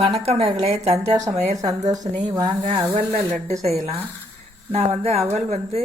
வணக்கம் நேர்களே தஞ்சா சமையல் சந்தோஷினி. வாங்க அவலில் லட்டு செய்யலாம். நான் வந்து அவல் வந்து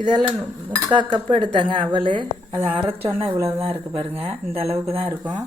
இதெல்லாம் முக்கால் கப்பு எடுத்தேங்க அவல். அதை அரைச்சோன்னா இவ்வளோ தான் இருக்குது பாருங்கள் இந்த அளவுக்கு தான் இருக்கும்.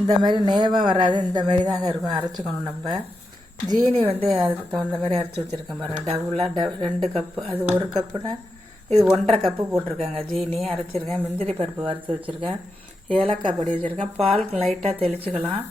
இந்த மாதிரி நேவாக வராது இந்த மாதிரி தாங்க இருக்கும் அரைச்சிக்கணும் நம்ம. ஜீனி வந்து அதுக்கு தகுந்த மாதிரி அரைச்சி வச்சுருக்கேன் பாருங்கள் டபுளாக ட ரெண்டு கப்பு அது ஒரு கப்புனா இது ஒன்றரை கப்பு போட்டிருக்கேங்க ஜீனி. அரைச்சிருக்கேன். முந்திரி பருப்பு வறுத்து வச்சுருக்கேன். ஏலக்காய் பொடி வச்சுருக்கேன். பால் லைட்டாக தெளிச்சுக்கலாம்.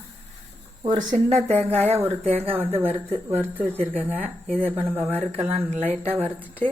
ஒரு சின்ன தேங்காயாக ஒரு தேங்காய் வந்து வறுத்து வறுத்து வச்சுருக்கேங்க. இதை இப்போ நம்ம வறுக்கலாம். லைட்டாக வறுத்துட்டு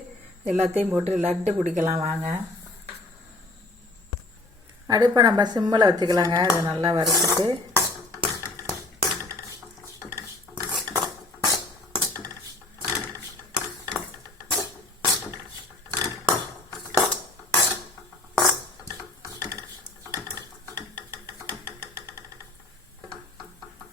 எல்லாத்தையும் போட்டு லட்டு பிடிக்கலாம் வாங்க. அடுப்பை நம்ம சிம்மில் வச்சுக்கலாங்க. அதை நல்லா வறுத்துட்டு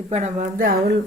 இப்போ நம்ம வந்து அவல்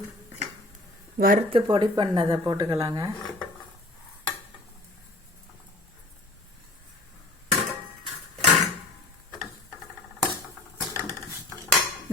வறுத்து பொடி பண்ணதை போட்டுக்கலாங்க.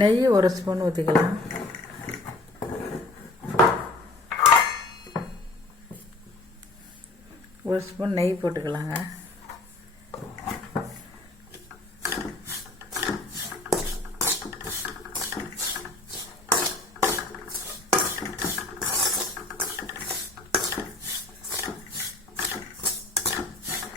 நெய் ஒரு ஸ்பூன் ஊற்றிக்கலாம் ஒரு ஸ்பூன் நெய் போட்டுக்கலாங்க.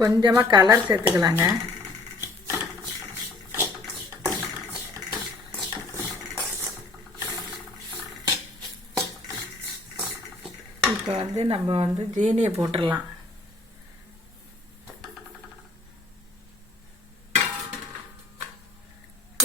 கொஞ்சமாக கலர் சேர்த்துக்கலாங்க. இப்போ வந்து நம்ம வந்து ஜீனியை போட்டுடலாம்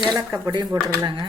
ஏலக்காய் பொடியும் போட்டுடலாங்க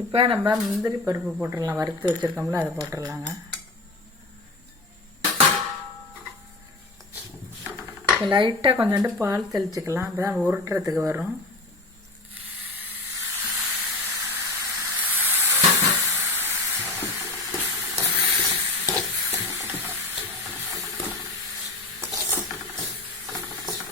இப்போ நம்ம முந்திரி பருப்பு போட்டுடலாம் வறுத்து வச்சுருக்கோம்ல அதை போட்டுடலாங்க லைட்டாக கொஞ்சோண்டு பால் தெளிச்சுக்கலாம். அப்போ தான் உருட்டுறதுக்கு வரும்.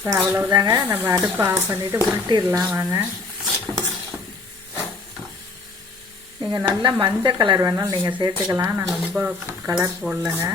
இப்போ அவ்வளவுதாங்க. நம்ம அடுப்பை ஆஃப் பண்ணிவிட்டு உருட்டிடலாம் வாங்க. நீங்கள் நல்லா மஞ்சள் கலர் வேணாலும் நீங்கள் சேர்த்துக்கலாம். நான் ரொம்ப கலர் போடலைங்க.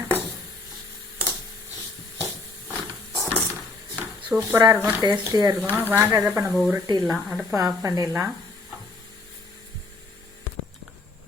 சூப்பராக இருக்கும் டேஸ்டியாக இருக்கும். வாங்க இதை இப்போ நம்ம உருட்டிடலாம். அடுப்பை ஆஃப் பண்ணிடலாம்.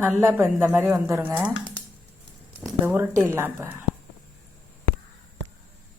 நல்லா இப்போ இந்த மாதிரி வந்துடுங்க இந்த உருட்டிடலாம் இப்போ.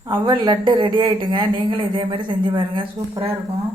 அவள் லட்டு ரெடி ஆகிட்டுங்க நீங்களும் இதே மாதிரி செஞ்சு பாருங்கள் சூப்பராக இருக்கும்.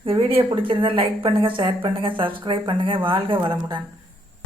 இந்த வீடியோ பிடிச்சிருந்தா லைக் பண்ணுங்கள் ஷேர் பண்ணுங்கள் சப்ஸ்கிரைப் பண்ணுங்கள் வாழ்க வளமுடன்.